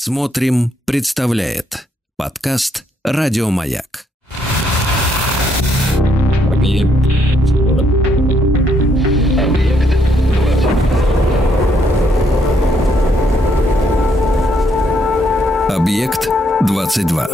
Смотрим, представляет подкаст Радиомаяк. Объект 22.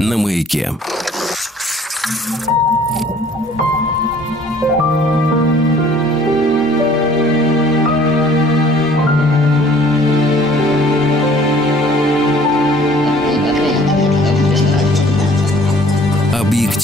На маяке.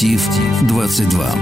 Объектив 22.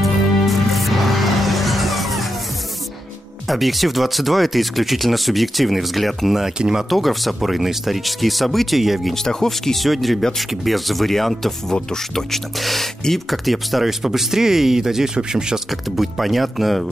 Объектив 22 – это исключительно субъективный взгляд на кинематограф с опорой на исторические события. Я Евгений Стаховский. Сегодня, ребятушки, без вариантов, вот уж точно. И как-то я постараюсь побыстрее, и надеюсь, в общем, сейчас как-то будет понятно,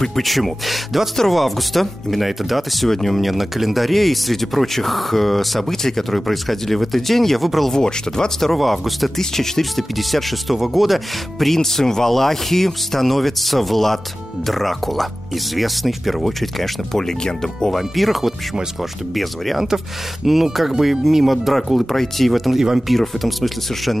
Почему? 22 августа, именно эта дата сегодня у меня на календаре, и среди прочих э, событий, которые происходили в этот день, я выбрал вот что. 22 августа 1456 года принцем Валахии становится Влад Дракула. Известный, в первую очередь, конечно, по легендам о вампирах. Вот почему я сказал, что без вариантов. Ну, как бы мимо Дракулы пройти в этом и вампиров в этом смысле совершенно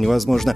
невозможно.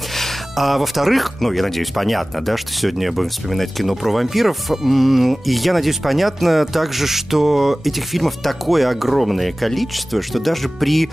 А во-вторых, ну, я надеюсь, понятно, да, что сегодня будем вспоминать кино про вампиров. И я надеюсь, понятно также, что этих фильмов такое огромное количество, что даже при,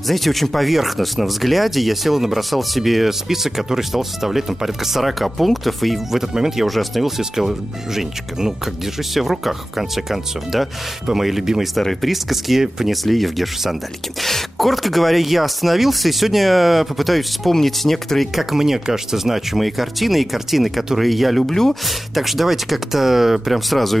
знаете, очень поверхностном взгляде я сел и набросал себе список, который стал составлять там порядка 40 пунктов, и в этот момент я уже остановился и сказал, Женечка, ну как держись себя в руках, в конце концов, да? По моей любимой старой присказке понесли Евгешу сандалики. Коротко говоря, я остановился, и сегодня попытаюсь вспомнить некоторые, как мне кажется, значимые картины, и картины, которые я люблю. Так что давайте как-то прям сразу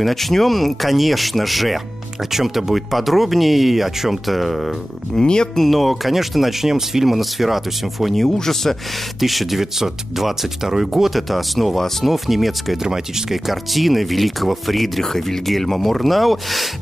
и начнем. Конечно же, о чем-то будет подробнее, о чем-то нет, но, конечно, начнем с фильма «Носферату. Симфонии ужаса». 1922 год. Это основа основ немецкая драматическая картина великого Фридриха Вильгельма Мурнау.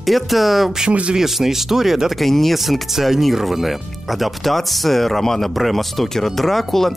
Это, в общем, известная история, да, такая несанкционированная адаптация романа Брэма Стокера «Дракула»,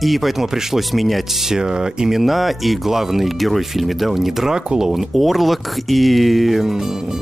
и поэтому пришлось менять э, имена, и главный герой в фильме, да, он не Дракула, он Орлок, и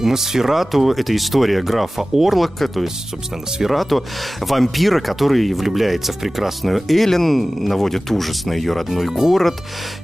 Носферату – это история графа Орлока, то есть, собственно, Носферату, вампира, который влюбляется в прекрасную Эллен, наводит ужас на ее родной город,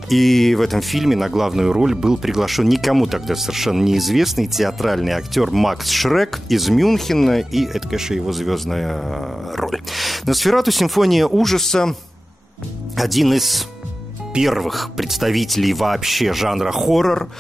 и в этом фильме на главную роль был приглашен никому тогда совершенно неизвестный театральный актер Макс Шрек из Мюнхена, и это, конечно, его звездная роль. Носферату «Симфония ужаса» один из первых представителей вообще жанра хоррор,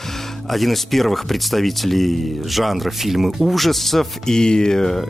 один из первых представителей жанра фильмы ужасов, и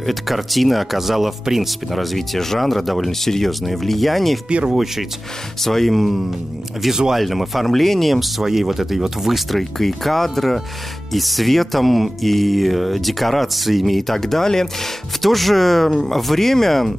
эта картина оказала, в принципе, на развитие жанра довольно серьезное влияние, в первую очередь своим визуальным оформлением, своей вот этой вот выстройкой кадра, и светом, и декорациями и так далее. В то же время,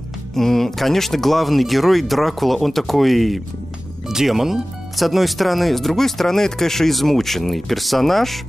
конечно, главный герой Дракула, он такой демон, с одной стороны. С другой стороны, это, конечно, измученный персонаж,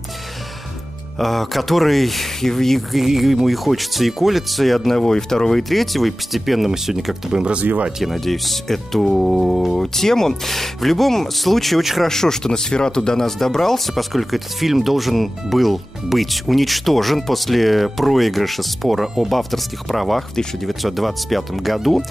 а, который ему и хочется и колется, и одного, и второго, и третьего, и постепенно мы сегодня как-то будем развивать, я надеюсь, эту тему. В любом случае, очень хорошо, что на Носферату до нас добрался, поскольку этот фильм должен был быть уничтожен после проигрыша спора об авторских правах в 1925 году.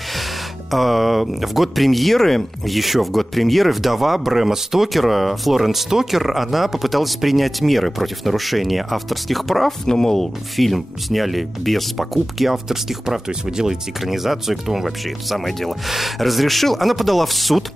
А, в год премьеры, еще в год премьеры, вдова Брэма Стокера, Флоренс Стокер, она попыталась принять меры против нарушения авторских прав. Ну, мол, фильм сняли без покупки авторских прав, то есть вы делаете экранизацию, кто вам вообще это самое дело разрешил. Она подала в суд.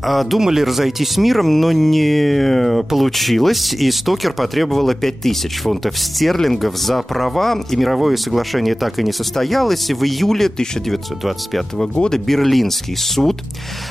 А, думали разойтись миром, но не получилось, и Стокер потребовала 5000 фунтов стерлингов за права, и мировое соглашение так и не состоялось. И в июле 1925 года Берлинский суд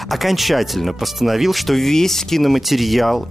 окончательно постановил, что весь киноматериал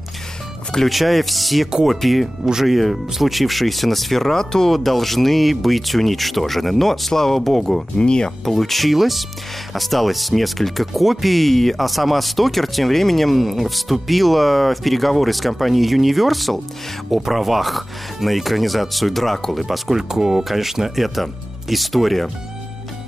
включая все копии, уже случившиеся на Сферату, должны быть уничтожены. Но, слава богу, не получилось. Осталось несколько копий, а сама Стокер тем временем вступила в переговоры с компанией Universal о правах на экранизацию Дракулы, поскольку, конечно, эта история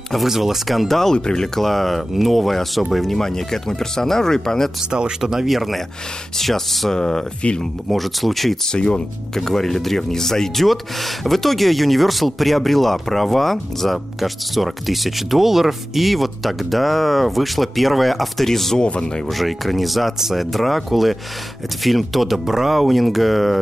вызвала скандал и привлекла новое особое внимание к этому персонажу, и понятно стало, что, наверное, сейчас э, фильм может случиться, и он, как говорили древние, зайдет. В итоге Universal приобрела права за, кажется, 40 тысяч долларов, и вот тогда вышла первая авторизованная уже экранизация Дракулы. Это фильм Тода Браунинга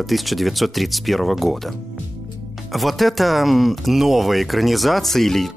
1931 года. Вот эта новая экранизация или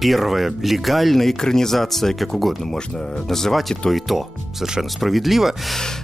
первая легальная экранизация, как угодно можно называть и то, и то, совершенно справедливо.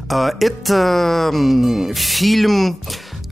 А, это фильм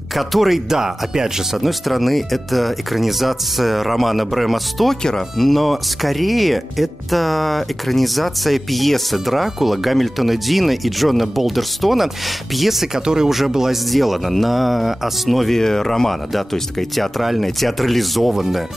который, да, опять же, с одной стороны, это экранизация романа Брэма Стокера, но скорее это экранизация пьесы Дракула Гамильтона Дина и Джона Болдерстона, пьесы, которая уже была сделана на основе романа, да, то есть такая театральная, театрализованная,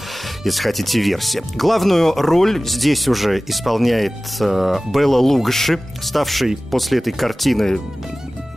если хотите, версия. Главную роль здесь уже исполняет э, Белла Лугаши, ставший после этой картины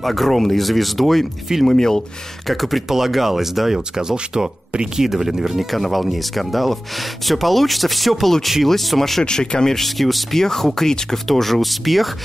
огромной звездой. Фильм имел, как и предполагалось, да, я вот сказал, что прикидывали наверняка на волне скандалов. Все получится, все получилось, сумасшедший коммерческий успех, у критиков тоже успех,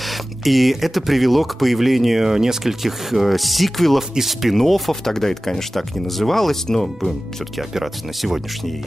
и это привело к появлению нескольких э, сиквелов и спин тогда это, конечно, так не называлось, но будем все-таки опираться на сегодняшний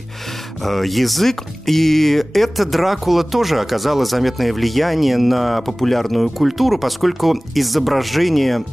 э, язык. И эта Дракула тоже оказала заметное влияние на популярную культуру, поскольку изображение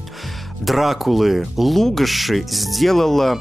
Дракулы Лугаши сделало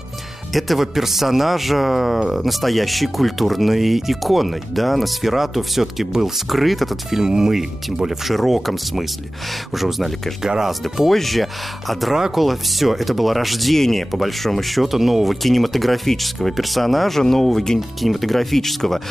этого персонажа настоящей культурной иконой. Да? На Сферату все-таки был скрыт этот фильм мы, тем более в широком смысле. Уже узнали, конечно, гораздо позже. А Дракула, все, это было рождение, по большому счету, нового кинематографического персонажа, нового кинематографического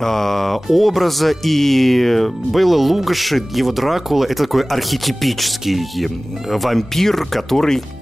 э, образа. И Белла Лугаши, его Дракула, это такой архетипический вампир, который Э,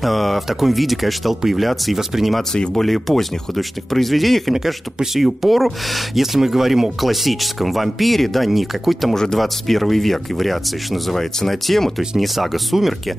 в таком виде, конечно, стал появляться и восприниматься и в более поздних художественных произведениях. И мне кажется, что по сию пору, если мы говорим о классическом вампире, да, не какой-то там уже 21 век и вариации, что называется, на тему, то есть не сага «Сумерки»,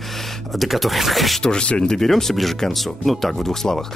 до которой мы, конечно, тоже сегодня доберемся ближе к концу, ну так, в двух словах,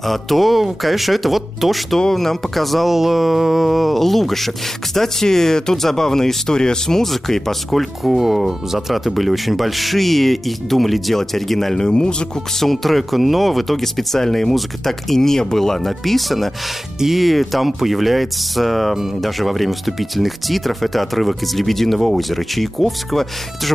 а то, конечно, это вот то, что нам показал э, Лугаши. Кстати, тут забавная история с музыкой, поскольку затраты были очень большие и думали делать оригинальную музыку, музыку к саундтреку, но в итоге специальная музыка так и не была написана, и там появляется даже во время вступительных титров это отрывок из «Лебединого озера» Чайковского. Эта же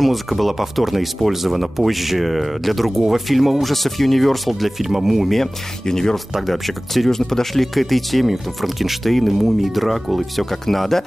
музыка была повторно использована позже для другого фильма ужасов Universal, для фильма «Мумия». Universal тогда вообще как-то серьезно подошли к этой теме, там Франкенштейн, и Мумии, и Дракула, и все как надо.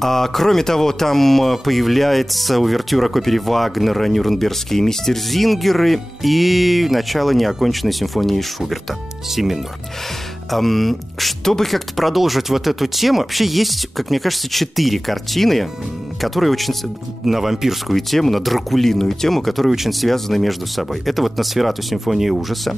А, кроме того, там э, появляется увертюра к опере Вагнера «Нюрнбергские мистерзингеры» и начало неоконченной симфонии Шуберта «Си минор». Чтобы как-то продолжить вот эту тему, вообще есть, как мне кажется, четыре картины, которые очень на вампирскую тему, на дракулиную тему, которые очень связаны между собой. Это вот «Носферату. Симфония ужаса».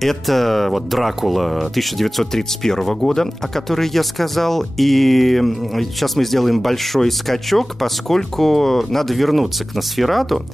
Это вот «Дракула» 1931 года, о которой я сказал. И сейчас мы сделаем большой скачок, поскольку надо вернуться к «Носферату»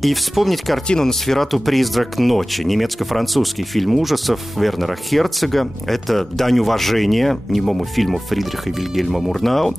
и вспомнить картину «Носферату. Призрак ночи», немецко-французский фильм ужасов Вернера Херцога. Это дань уважения немому фильму Фридриха Вильгельма Мурнау.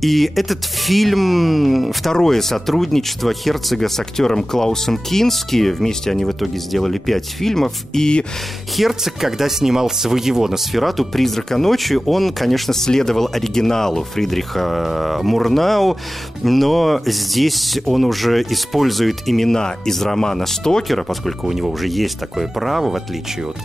И этот фильм – второе сотрудничество Херцога с актером Клаусом Кински. Вместе они в итоге сделали пять фильмов. И Херцог, когда снимал своего «Носферату. Призрака ночи», он, конечно, следовал оригиналу Фридриха Мурнау, но здесь он уже использует именно имена из романа Стокера, поскольку у него уже есть такое право, в отличие от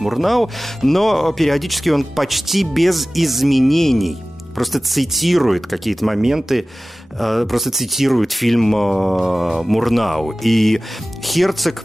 Мурнау, но периодически он почти без изменений просто цитирует какие-то моменты, э, просто цитирует фильм э, Мурнау. И Херцог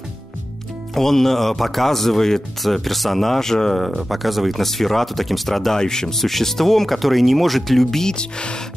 он э, показывает персонажа, показывает Носферату таким страдающим существом, которое не может любить.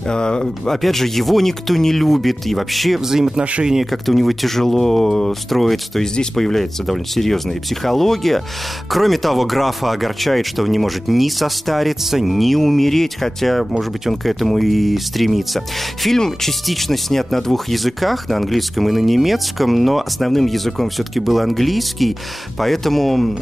Э, опять же, его никто не любит, и вообще взаимоотношения как-то у него тяжело строятся. То есть здесь появляется довольно серьезная психология. Кроме того, графа огорчает, что он не может ни состариться, ни умереть, хотя, может быть, он к этому и стремится. Фильм частично снят на двух языках, на английском и на немецком, но основным языком все-таки был английский, английский, поэтому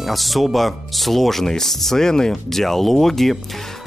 особо сложные сцены, диалоги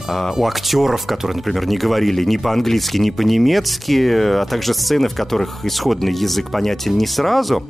а, у актеров, которые, например, не говорили ни по-английски, ни по-немецки, а также сцены, в которых исходный язык понятен не сразу.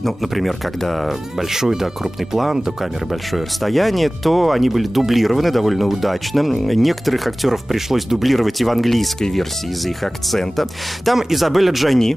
Ну, например, когда большой, да, крупный план, до камеры большое расстояние, то они были дублированы довольно удачно. Некоторых актеров пришлось дублировать и в английской версии из-за их акцента. Там Изабелла Джани,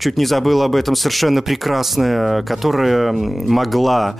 чуть не забыл об этом, совершенно прекрасная, которая могла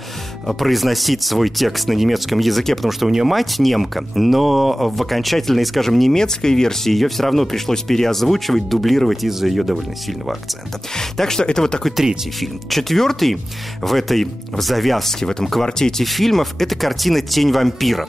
произносить свой текст на немецком языке, потому что у нее мать немка, но в окончательной, скажем, немецкой версии ее все равно пришлось переозвучивать, дублировать из-за ее довольно сильного акцента. Так что это вот такой третий фильм. Четвертый в этой в завязке, в этом квартете фильмов, это картина «Тень вампира».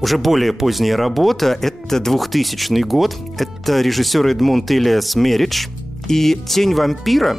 Уже более поздняя работа, это 2000 год, это режиссер Эдмунд Элиас Меридж – и «Тень вампира»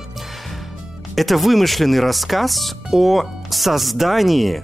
— это вымышленный рассказ о создании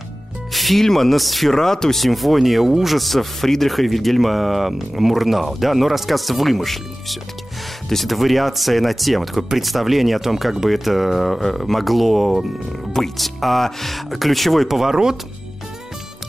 фильма «Носферату. Симфония ужасов» Фридриха Вильгельма Мурнау, да, но рассказ вымышленный все-таки. То есть это вариация на тему, такое представление о том, как бы это э, могло быть. А ключевой поворот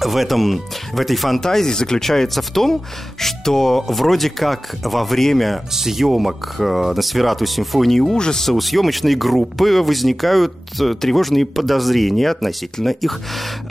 в, этом, в этой фантазии заключается в том, что вроде как во время съемок э, на Сферату симфонии ужаса у съемочной группы возникают э, тревожные подозрения относительно их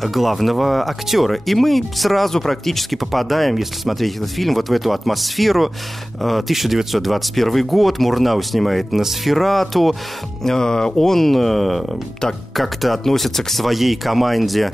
главного актера. И мы сразу практически попадаем, если смотреть этот фильм, вот в эту атмосферу. 1921 э, год, Мурнау снимает на Сферату. Он так как-то относится к своей команде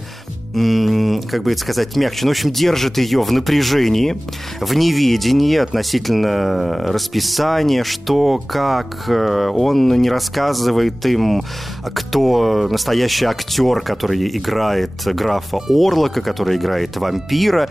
как бы это сказать, мягче, ну, в общем, держит ее в напряжении, в неведении относительно расписания, что, как. Э, он не рассказывает им, кто настоящий актер, который играет графа Орлока, который играет вампира.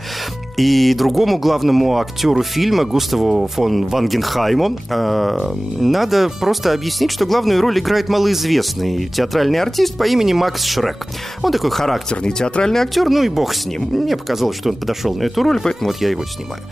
И другому главному актеру фильма, Густаву фон Вангенхайму, э, надо просто объяснить, что главную роль играет малоизвестный театральный артист по имени Макс Шрек. Он такой характерный театральный актер, ну и бог с ним. Мне показалось, что он подошел на эту роль, поэтому вот я его снимаю.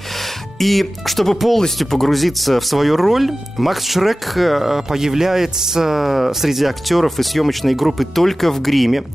И чтобы полностью погрузиться в свою роль, Макс Шрек э, появляется среди актеров и съемочной группы только в гриме.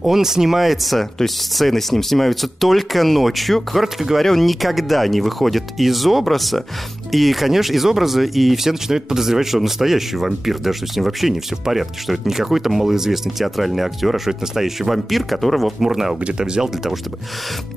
Он снимается, то есть сцены с ним снимаются только ночью. Коротко говоря, он никогда не выходит из образа. И, конечно, из образа, и все начинают подозревать, что он настоящий вампир, да, что с ним вообще не все в порядке, что это не какой-то малоизвестный театральный актер, а что это настоящий вампир, которого Мурнау где-то взял для того, чтобы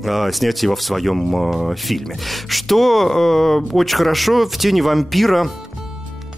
э, снять его в своем э, фильме. Что э, очень хорошо в «Тени вампира»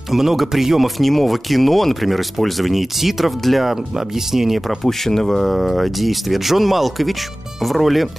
много приемов немого кино, например, использование титров для объяснения пропущенного действия. Джон Малкович в роли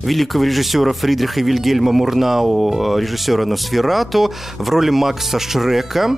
великого режиссера Фридриха Вильгельма Мурнау, режиссера Носферату, в роли Макса Шрека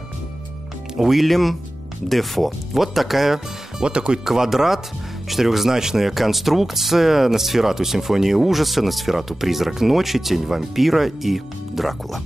Уильям Дефо. Вот такая, вот такой квадрат, четырехзначная конструкция на сферату симфонии ужаса, на сферату призрак ночи, тень вампира и Дракула.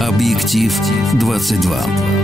Объектив 22.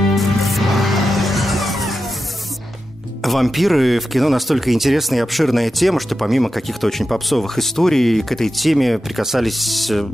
Вампиры в кино настолько интересная и обширная тема, что помимо каких-то очень попсовых историй, к этой теме прикасались э,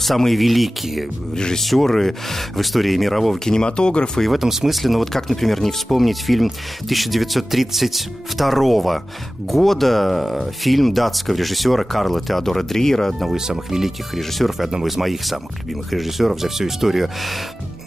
самые великие режиссеры в истории мирового кинематографа. И в этом смысле, ну вот как, например, не вспомнить фильм 1932 года, фильм датского режиссера Карла Теодора Дриера, одного из самых великих режиссеров и одного из моих самых любимых режиссеров за всю историю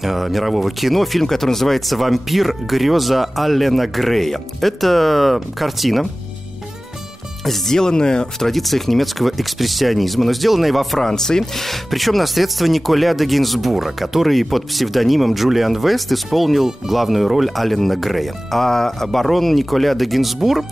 э, мирового кино. Фильм, который называется «Вампир. Греза Аллена Грея». Это картина, сделанная в традициях немецкого экспрессионизма, но сделанная во Франции, причем на средства Николя де Гинсбура, который под псевдонимом Джулиан Вест исполнил главную роль Аллена Грея. А барон Николя де Гинсбур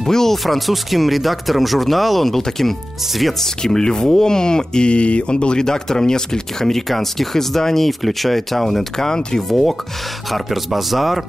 был французским редактором журнала, он был таким светским львом, и он был редактором нескольких американских изданий, включая Town and Country, Vogue, Harper's Bazaar.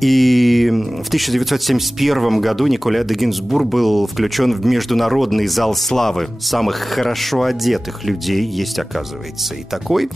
И в 1971 году Николя де Гинзбур был включен в Международный зал славы самых хорошо одетых людей, есть, оказывается, и такой.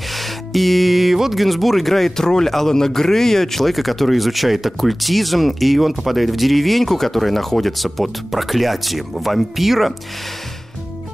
И вот Гинзбур играет роль Алана Грея, человека, который изучает оккультизм, и он попадает в деревеньку, которая находится под проклятием вампира.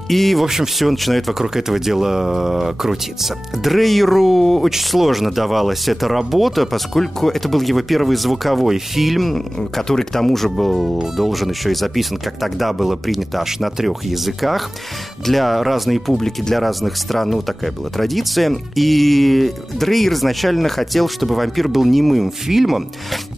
И, в общем, все начинает вокруг этого дела крутиться. Дрейеру очень сложно давалась эта работа, поскольку это был его первый звуковой фильм, который, к тому же, был должен еще и записан, как тогда было принято, аж на трех языках. Для разной публики, для разных стран, ну, такая была традиция. И Дрейер изначально хотел, чтобы «Вампир» был немым фильмом,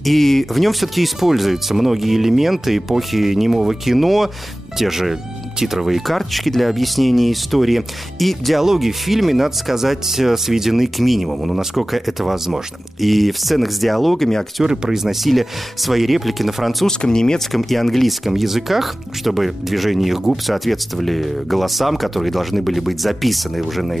и в нем все-таки используются многие элементы эпохи немого кино, те же титровые карточки для объяснения истории. И диалоги в фильме, надо сказать, э, сведены к минимуму, ну, насколько это возможно. И в сценах с диалогами актеры произносили свои реплики на французском, немецком и английском языках, чтобы движения их губ соответствовали голосам, которые должны были быть записаны уже на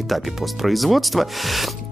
этапе постпроизводства.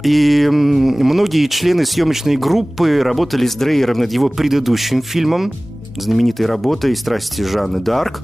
И многие члены съемочной группы работали с Дрейером над его предыдущим фильмом, знаменитой работой «Страсти Жанны Д'Арк»,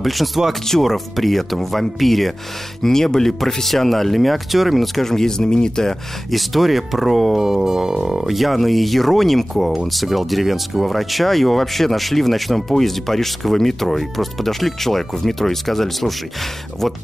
большинство актеров при этом в «Вампире» не были профессиональными актерами. Ну, скажем, есть знаменитая история про Яна Еронимко. Он сыграл деревенского врача. Его вообще нашли в ночном поезде парижского метро. И просто подошли к человеку в метро и сказали, слушай, вот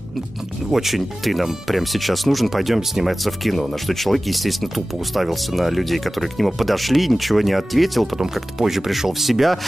очень ты нам прямо сейчас нужен, пойдем сниматься в кино. На что человек, естественно, тупо уставился на людей, которые к нему подошли, ничего не ответил. Потом как-то позже пришел в себя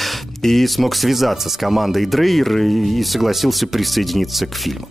и смог связаться с командой Дрейер и и согласился присоединиться к фильму.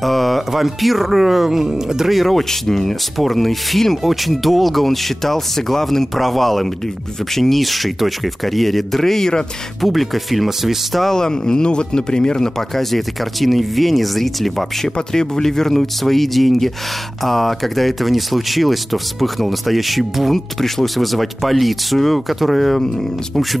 А, «Вампир» э, Дрейера очень спорный фильм. Очень долго он считался главным провалом, вообще низшей точкой в карьере Дрейера. Публика фильма свистала. Ну вот, например, на показе этой картины в Вене зрители вообще потребовали вернуть свои деньги. А когда этого не случилось, то вспыхнул настоящий бунт. Пришлось вызывать полицию, которая с помощью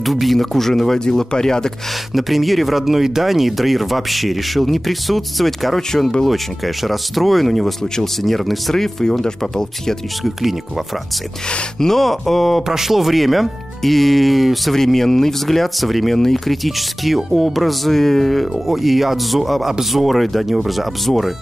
дубинок уже наводила порядок. На премьере в родной Дании Дрейер Дрейер вообще решил не присутствовать. Короче, он был очень, конечно, расстроен, у него случился нервный срыв, и он даже попал в психиатрическую клинику во Франции. Но э, прошло время, и современный взгляд, современные критические образы и обзоры, да не образы, обзоры.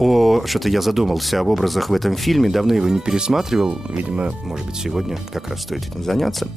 О, что-то я задумался об образах в этом фильме, давно его не пересматривал, видимо, может быть, сегодня как раз стоит этим заняться.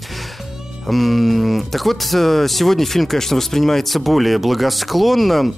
Так вот, э, сегодня фильм, конечно, воспринимается более благосклонно.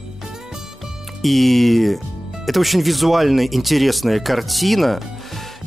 И это очень визуально интересная картина.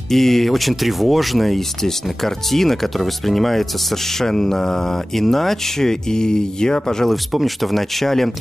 И очень тревожная, естественно, картина, которая воспринимается совершенно иначе. И я, пожалуй, вспомню, что в начале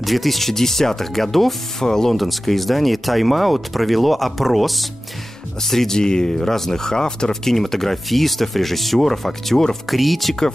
2010-х годов лондонское издание Time Out провело опрос среди разных авторов, кинематографистов, режиссеров, актеров, критиков,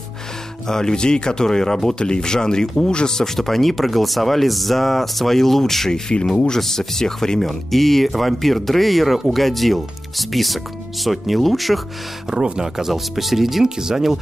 а, людей, которые работали в жанре ужасов, чтобы они проголосовали за свои лучшие фильмы ужасов всех времен. И «Вампир Дрейера» угодил в список сотни лучших, ровно оказался посерединке, занял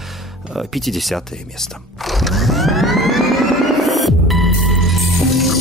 50 а, место.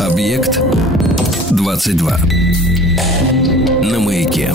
Объект 22. На маяке.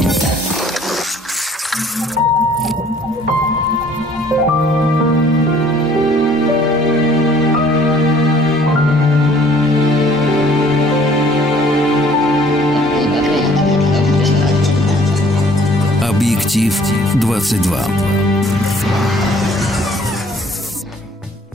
Объектив 22.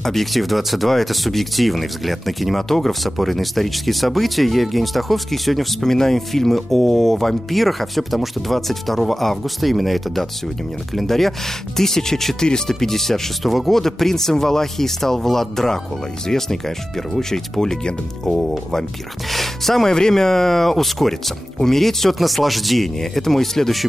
Объектив 22 – это субъективный взгляд на кинематограф с опорой на исторические события. Я Евгений Стаховский. Сегодня вспоминаем фильмы о вампирах, а все потому, что 22 августа, именно эта дата сегодня у меня на календаре, 1456 года принцем Валахии стал Влад Дракула, известный, конечно, в первую очередь по легендам о вампирах. Самое время ускориться. Умереть от наслаждения. Это мой следующий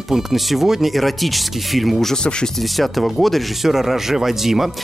пункт на сегодня. Эротический фильм ужасов 60-го года режиссера Роже Вадима.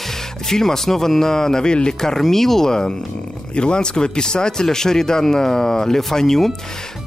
Фильм основан на новелле «Кормилла» ирландского писателя Шеридана Лефаню.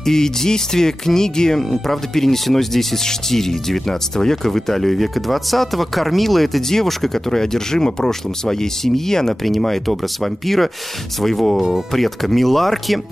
И действие книги, правда, перенесено здесь из Штирии 19 века в Италию века 20-го. Кормила – это девушка, которая одержима прошлым своей семьи. Она принимает образ вампира, своего предка Миларки.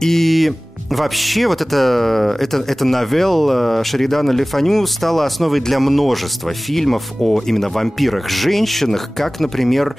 И Вообще, вот эта, эта, эта новелла Шеридана Лефаню стала основой для множества фильмов о именно вампирах-женщинах, как, например,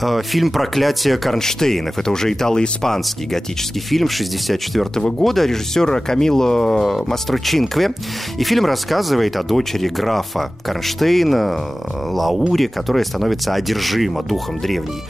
э, фильм «Проклятие Карнштейнов». Это уже итало-испанский готический фильм 1964 года режиссера Камило Мастрочинкве. И фильм рассказывает о дочери графа Карнштейна, Лауре, которая становится одержима духом древней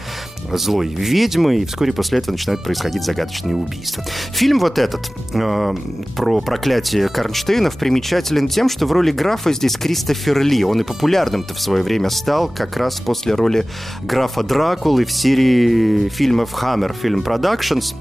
злой ведьмы, и вскоре после этого начинают происходить загадочные убийства. Фильм вот этот э, про проклятие Карнштейнов примечателен тем, что в роли графа здесь Кристофер Ли. Он и популярным-то в свое время стал как раз после роли графа Дракулы в серии фильмов Hammer Film Productions.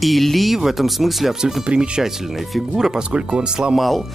И Ли в этом смысле абсолютно примечательная фигура, поскольку он сломал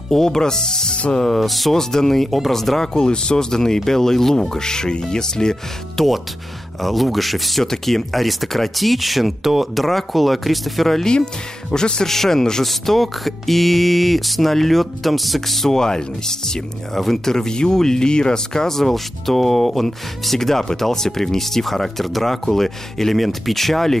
образ, э, созданный, образ Дракулы, созданный Беллой Лугаши. Если тот Э, Лугаши все-таки аристократичен, то Дракула Кристофера Ли уже совершенно жесток и с налетом сексуальности. В интервью Ли рассказывал, что он всегда пытался привнести в характер Дракулы элемент печали,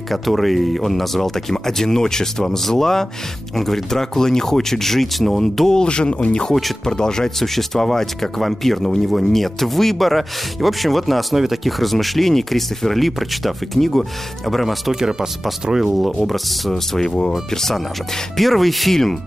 который он назвал таким одиночеством зла. Он говорит, Дракула не хочет жить, но он должен, он не хочет продолжать существовать как вампир, но у него нет выбора. И, в общем, вот на основе таких размышлений Кристофер Кристофер Ли, прочитав и книгу, Брэма Стокера построил образ э, своего персонажа. Первый фильм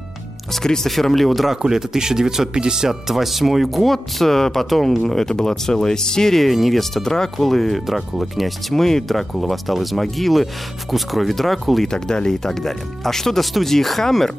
с Кристофером Лео Дракуле это 1958 год. Э, потом это была целая серия «Невеста Дракулы», «Дракула. Князь тьмы», «Дракула восстал из могилы», «Вкус крови Дракулы» и так далее, и так далее. А что до студии «Хаммер»,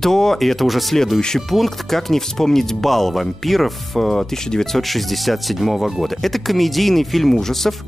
то, и это уже следующий пункт, как не вспомнить «Бал вампиров» 1967 э, года. Это комедийный фильм ужасов,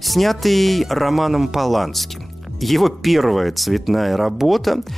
снятый Романом Поланским. Его первая цветная работа –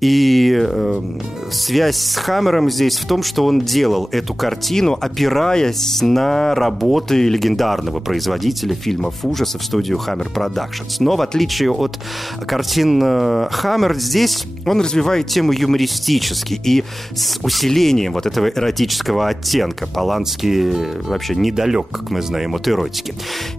и э, связь с Хаммером здесь в том, что он делал эту картину, опираясь на работы легендарного производителя фильмов ужасов студию Hammer Productions. Но в отличие от картин э, Хаммер, здесь он развивает тему юмористически и с усилением вот этого эротического оттенка. Поланский вообще недалек, как мы знаем, от эротики.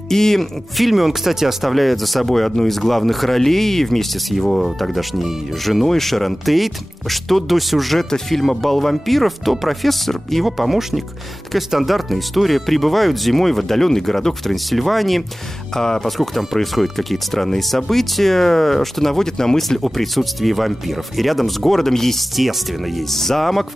И в фильме он, кстати, оставляет за собой одну из главных ролей вместе с его тогдашней женой Шерон Шерон Тейт. Что до сюжета фильма «Бал вампиров», то профессор и его помощник, такая стандартная история, прибывают зимой в отдаленный городок в Трансильвании, а поскольку там происходят какие-то странные события, что наводит на мысль о присутствии вампиров. И рядом с городом, естественно, есть замок, в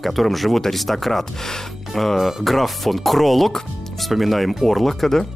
котором живут аристократ э, граф фон Кролок, вспоминаем Орлока, да,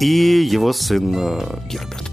и его сын э, Герберт.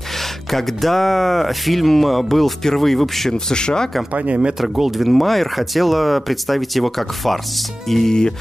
Когда фильм был впервые выпущен в США, компания Metro Goldwyn Mayer хотела представить его как фарс. И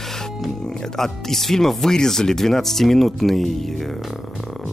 от, из фильма вырезали 12-минутный э,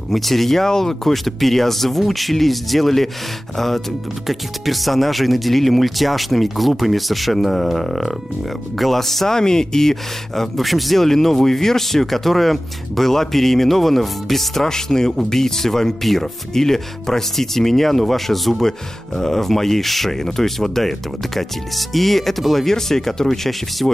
материал, кое-что переозвучили, сделали э, каких-то персонажей, наделили мультяшными, глупыми совершенно э, голосами. И, э, в общем, сделали новую версию, которая была переименована в «Бесстрашные убийцы вампиров» или простите меня, но ваши зубы э, в моей шее. Ну, то есть вот до этого докатились. И это была версия, которую чаще всего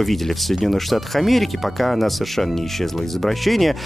видели в Соединенных Штатах Америки, пока она совершенно не исчезла из обращения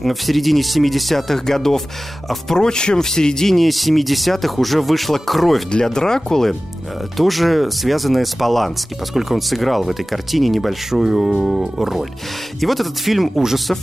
в середине 70-х годов. Впрочем, в середине 70-х уже вышла «Кровь для Дракулы», э, тоже связанная с Полански, поскольку он сыграл в этой картине небольшую роль. И вот этот фильм ужасов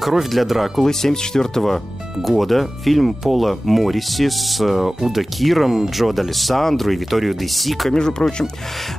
«Кровь для Дракулы» 74 года. Фильм Пола Морриси с э, Уда Киром, Джо D'Алессандро и Виторио Де Сика, между прочим.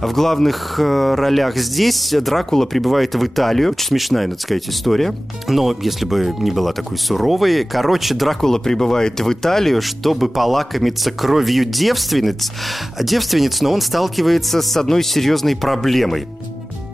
В главных э, ролях здесь Дракула прибывает в Италию. Очень смешная, надо сказать, история. Но если бы не была такой суровой. Короче, Дракула прибывает в Италию, чтобы полакомиться кровью девственниц. Девственниц, но он сталкивается с одной серьезной проблемой.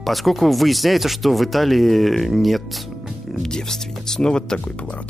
Поскольку выясняется, что в Италии нет девственниц. Ну, вот такой поворот.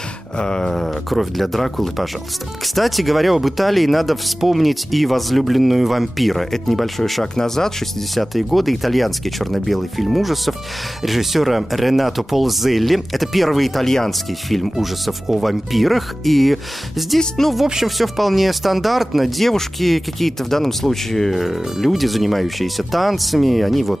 Э, «Кровь для Дракулы», пожалуйста. Кстати говоря, об Италии надо вспомнить и «Возлюбленную вампира». Это небольшой шаг назад, 60-е годы, итальянский черно-белый фильм ужасов режиссера Ренато Ползелли. Это первый итальянский фильм ужасов о вампирах. И здесь, ну, в общем, все вполне стандартно. Девушки какие-то, в данном случае, люди, занимающиеся танцами, они вот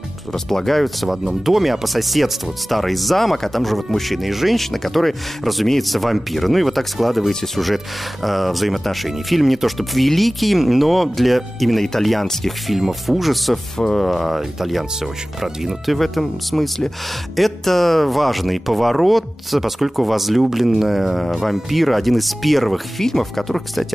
располагаются в одном доме, а по соседству старый замок, а там живут мужчина и женщина, которые, разумеется, вампиры вампира. Ну и вот так складывается сюжет э, взаимоотношений. Фильм не то чтобы великий, но для именно итальянских фильмов ужасов, э, а итальянцы очень продвинуты в этом смысле, это важный поворот, поскольку «Возлюбленная вампира» один из первых фильмов, в которых, кстати,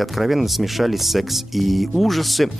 откровенно смешались секс и ужасы.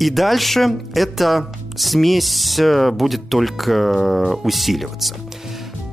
И дальше эта смесь э, будет только усиливаться.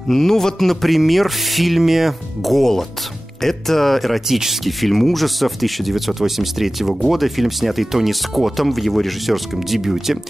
Ну вот, например, в фильме «Голод» Это эротический фильм ужасов 1983 года, фильм, снятый Тони Скоттом в его режиссерском дебюте.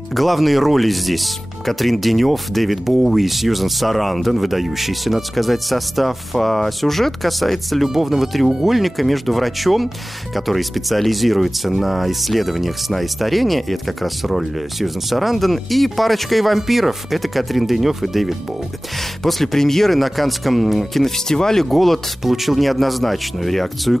Главные роли здесь Катрин Денев, Дэвид Боуи Сьюзен Сарандон, выдающийся, надо сказать, состав. А сюжет касается любовного треугольника между врачом, который специализируется на исследованиях сна и старения, и это как раз роль Сьюзен Сарандон, и парочкой вампиров, это Катрин Денев и Дэвид Боуи. После премьеры на Канском кинофестивале «Голод» получил неоднозначную реакцию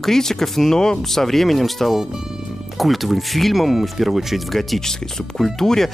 критиков, но со временем стал культовым фильмом, в первую очередь в готической субкультуре.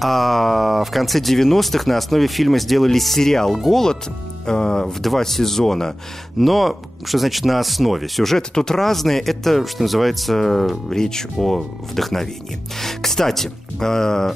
А в конце 90-х на основе фильма сделали сериал «Голод», э, в два сезона. Но, что значит на основе? Сюжеты тут разные. Это, что называется, речь о вдохновении. Кстати, э,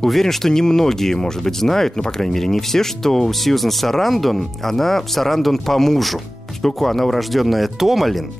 Уверен, что немногие, может быть, знают, ну, по крайней мере, не все, что Сьюзен Сарандон, она Сарандон по мужу, поскольку она урожденная Томалин,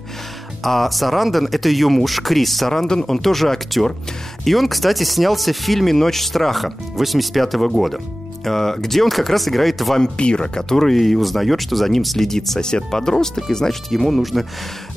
а Сарандон – это ее муж, Крис Сарандон, он тоже актер. И он, кстати, снялся в фильме «Ночь страха» 85 года где он как раз играет вампира, который узнает, что за ним следит сосед-подросток, и значит, ему нужно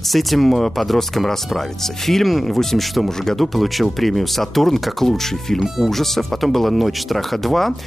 с этим э, подростком расправиться. Фильм в 86 уже году получил премию «Сатурн» как лучший фильм ужасов. Потом была «Ночь страха 2»,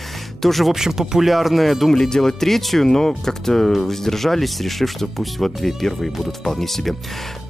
тоже, в общем, популярная. Думали делать третью, но как-то воздержались, решив, что пусть вот две первые будут вполне себе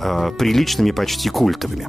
э, приличными, почти культовыми.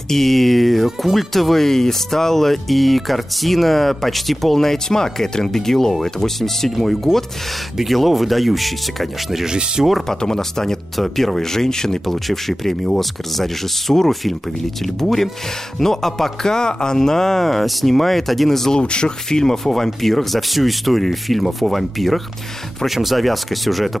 И культовой стала и картина «Почти полная тьма» Кэтрин Бигелоу. Это 87 год. Бигелоу выдающийся, конечно, режиссер. Потом она станет первой женщиной, получившей премию «Оскар» за режиссуру, фильм «Повелитель бури». Ну, а пока она снимает один из лучших фильмов о вампирах за всю историю фильмов о вампирах. Впрочем, завязка сюжета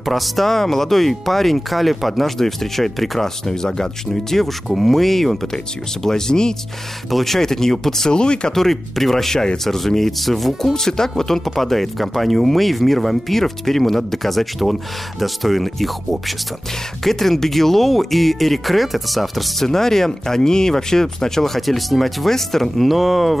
проста. Молодой парень Калеб однажды встречает прекрасную и загадочную девушку Мэй. Он пытается ее соблазнить, получает от нее поцелуй, который превращается, разумеется, в укус, и так вот он попадает в компанию Мэй, в мир вампиров, теперь ему надо доказать, что он достоин их общества. Кэтрин Бигелоу и Эрик Ред, это соавтор сценария, они вообще сначала хотели снимать вестерн, но в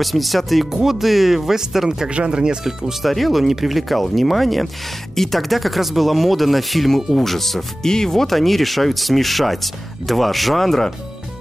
80-е годы вестерн как жанр несколько устарел, он не привлекал внимания, и тогда как раз была мода на фильмы ужасов. И вот они решают смешать два жанра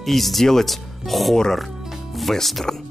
и сделать хоррор-вестерн.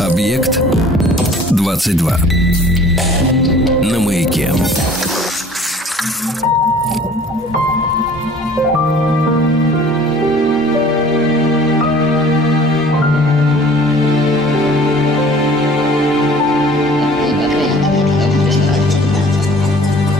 Объект 22. На маяке.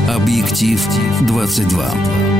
Объектив 22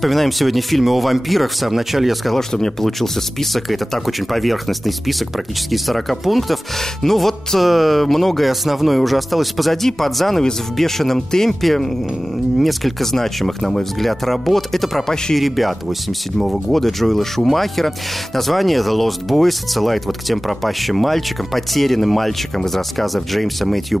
вспоминаем сегодня фильмы о вампирах. В самом начале я сказал, что у меня получился список, и это так очень поверхностный список, практически из 40 пунктов. Ну вот, э, многое основное уже осталось позади, под занавес в бешеном темпе. Несколько значимых, на мой взгляд, работ. Это «Пропащие ребята» 87 года Джоэла Шумахера. Название «The Lost Boys» отсылает вот к тем пропащим мальчикам, потерянным мальчикам из рассказов Джеймса Мэтью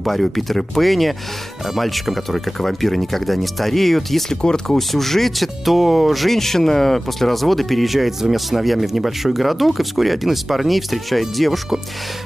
Баррио Питера Пенни, э, мальчикам, которые, как и вампиры, никогда не стареют. Если коротко о сюжете, то женщина после развода переезжает с двумя сыновьями в небольшой городок, и вскоре один из парней встречает девушку,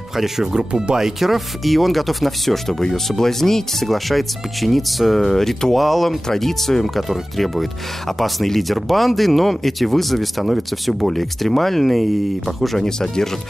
входящую в группу байкеров, и он готов на все, чтобы ее соблазнить, соглашается подчиниться ритуалам, традициям, которых требует опасный лидер банды, но эти вызовы становятся все более экстремальны, и, похоже, они содержат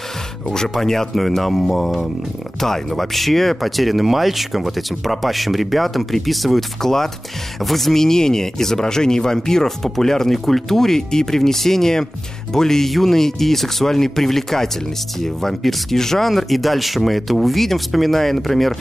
уже понятную нам э, тайну. Вообще, потерянным мальчикам, вот этим пропащим ребятам, приписывают вклад в изменение изображений вампиров в популярной культуре и привнесение более юной и сексуальной привлекательности в вампирский жанр. И дальше мы это увидим, вспоминая, например,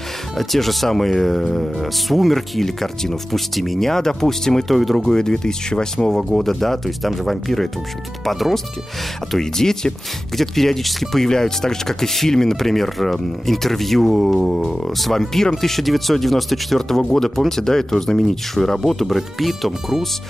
те же самые э, «Сумерки» или картину «Впусти меня», допустим, и то, и другое 2008 года, да, то есть там же вампиры — это, в общем, какие-то подростки, а то и дети где-то периодически появляются, так же, как и в фильме, например, эм, интервью с вампиром 1994 года, помните, да, эту знаменитейшую работу Брэд Питт, Том Круз,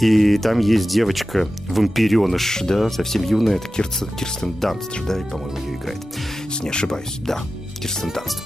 и и там есть девочка, вампиреныш, да, совсем юная, это Кирстен, Кирстен Данст, да, по-моему, ее играет, если не ошибаюсь. Да, Кирстен Данст.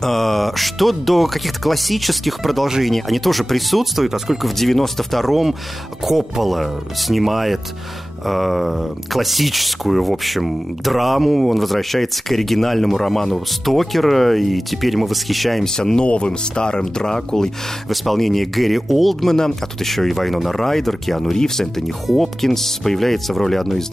А, что до каких-то классических продолжений, они тоже присутствуют, поскольку в 92-м Коппола снимает э, классическую, в общем, драму. Он возвращается к оригинальному роману Стокера, и теперь мы восхищаемся новым старым Дракулой в исполнении Гэри Олдмана, а тут еще и Вайнона Райдер, Киану Ривз, Энтони Хопкинс. Появляется в роли одной из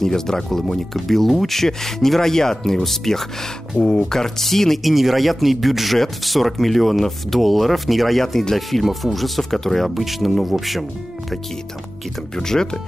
невест Дракулы Моника Белуччи. Невероятный успех у картины и невероятный бюджет в 40 миллионов долларов. Невероятный для фильмов ужасов, которые обычно, ну, в общем, какие там, какие там бюджеты.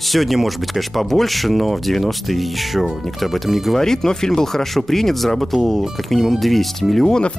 Сегодня, может быть, конечно, побольше, но в 90-е еще никто об этом не говорит. Но фильм был хорошо принят, заработал как минимум 200 миллионов.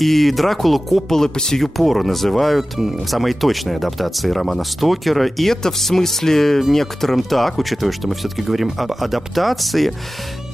И Дракула Копполы по сию пору называют самой точной адаптацией романа Стокера. И это в смысле некоторым так, учитывая, что мы все-таки говорим об адаптации.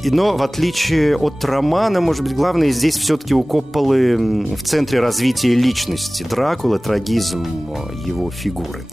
Но в отличие от романа, может быть, главное здесь все-таки у Копполы в центре развития личности. Дракула, трагизм его фигуры.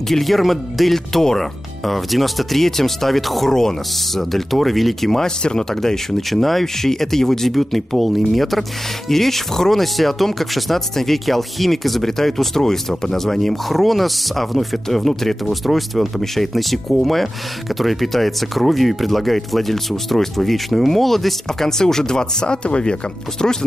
Гильермо Дель Торо в 93-м ставит Хронос. Дель Торо великий мастер, но тогда еще начинающий. Это его дебютный полный метр. И речь в Хроносе о том, как в 16 веке алхимик изобретает устройство под названием Хронос, а вновь, внутри этого устройства он помещает насекомое, которое питается кровью и предлагает владельцу устройства вечную молодость. А в конце уже 20 века устройство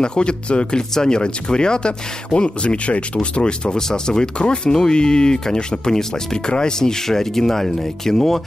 находит э, коллекционер антиквариата. Он замечает, что устройство высасывает кровь, ну и, конечно, понеслась. Прекраснейшая, оригинальная кино,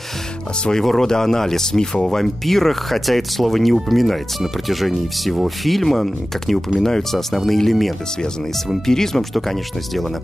своего рода анализ мифа о вампирах, хотя это слово не упоминается на протяжении всего фильма, как не упоминаются основные элементы, связанные с вампиризмом, что, конечно, сделано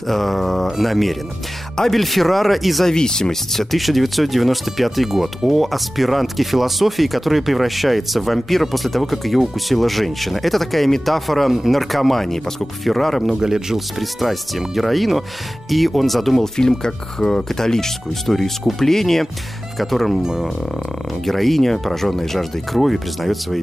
э, намеренно. Абель Феррара и зависимость, 1995 год, о аспирантке философии, которая превращается в вампира после того, как ее укусила женщина. Это такая метафора наркомании, поскольку Феррара много лет жил с пристрастием к героину, и он задумал фильм как э, католическую историю искупления, в котором э, героиня, пораженная жаждой крови, признает свои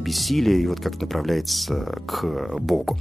бессилие и вот как направляется к Богу.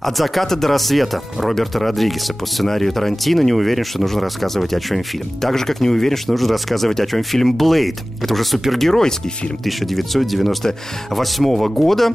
От заката до рассвета Роберта Родригеса по сценарию Тарантино не уверен, что нужно рассказывать, о чем фильм. Так же, как не уверен, что нужно рассказывать, о чем фильм «Блейд». Это уже супергеройский фильм 1998 года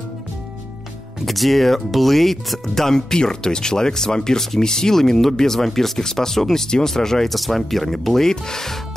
где Блейд дампир, то есть человек с вампирскими силами, но без вампирских способностей, и он сражается с вампирами. Блейд,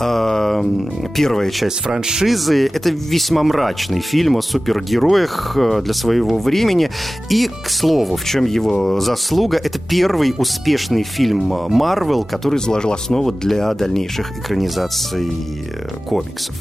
э, первая часть франшизы, это весьма мрачный фильм о супергероях э, для своего времени. И, к слову, в чем его заслуга, это первый успешный фильм Марвел, который заложил основу для дальнейших экранизаций э, комиксов.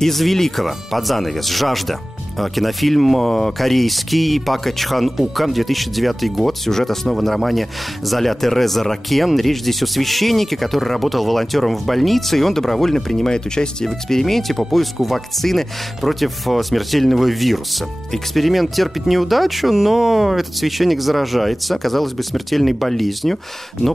Из великого под занавес «Жажда» кинофильм э, корейский Пака Чхан Ука, 2009 год. Сюжет основан на романе Золя Тереза Ракен. Речь здесь о священнике, который работал волонтером в больнице, и он добровольно принимает участие в эксперименте по поиску вакцины против э, смертельного вируса. Эксперимент терпит неудачу, но этот священник заражается, казалось бы, смертельной болезнью, но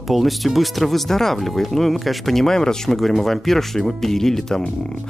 полностью быстро выздоравливает. Ну и мы, конечно, понимаем, раз уж мы говорим о вампирах, что ему перелили там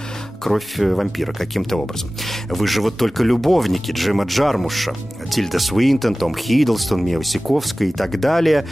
кровь вампира каким-то образом. Выживут только только любовники Джима Джармуша. Тильда Свинтон, Том Хиддлстон, Мия Васиковская и так далее.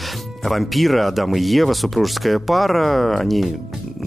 Вампиры Адам и Ева, супружеская пара. Они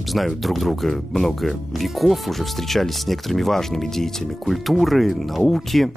знают друг друга много веков, уже встречались с некоторыми важными деятелями культуры, науки.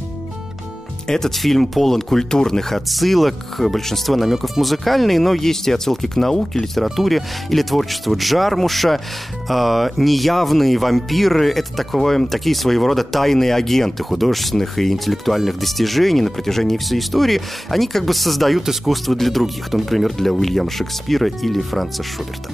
Этот фильм полон культурных отсылок, большинство намеков музыкальные, но есть и отсылки к науке, литературе или творчеству Джармуша. Э, неявные вампиры – это такое, такие своего рода тайные агенты художественных и интеллектуальных достижений на протяжении всей истории. Они как бы создают искусство для других, ну, например, для Уильяма Шекспира или Франца Шуберта.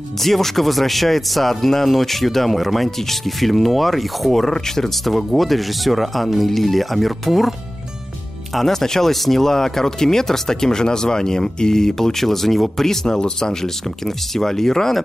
Девушка возвращается одна ночью домой. Романтический фильм «Нуар» и хоррор 2014 года режиссера Анны Лили Амирпур – она сначала сняла короткий метр с таким же названием и получила за него приз на Лос-Анджелесском кинофестивале Ирана.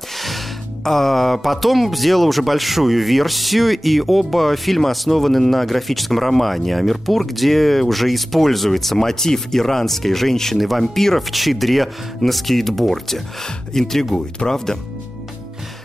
А потом сделала уже большую версию, и оба фильма основаны на графическом романе «Амирпур», где уже используется мотив иранской женщины-вампира в чедре на скейтборде. Интригует, правда?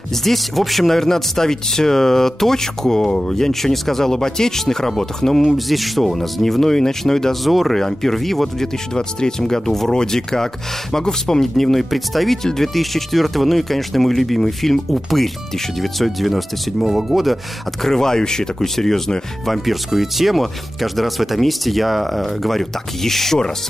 Здесь, в общем, наверное, надо ставить э, точку. Я ничего не сказал об отечественных работах, но здесь что у нас? Дневной и ночной дозор и Ампер Ви вот в 2023 году вроде как. Могу вспомнить Дневной представитель 2004 ну и, конечно, мой любимый фильм «Упырь» 1997 года, открывающий такую серьезную вампирскую тему. Каждый раз в этом месте я э, говорю, так, еще раз,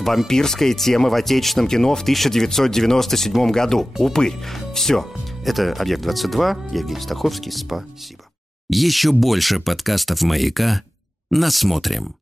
вампирская тема в отечественном кино в 1997 году. «Упырь». Все. Это «Объект-22». Я Евгений Стаховский. Спасибо. Еще больше подкастов «Маяка» насмотрим.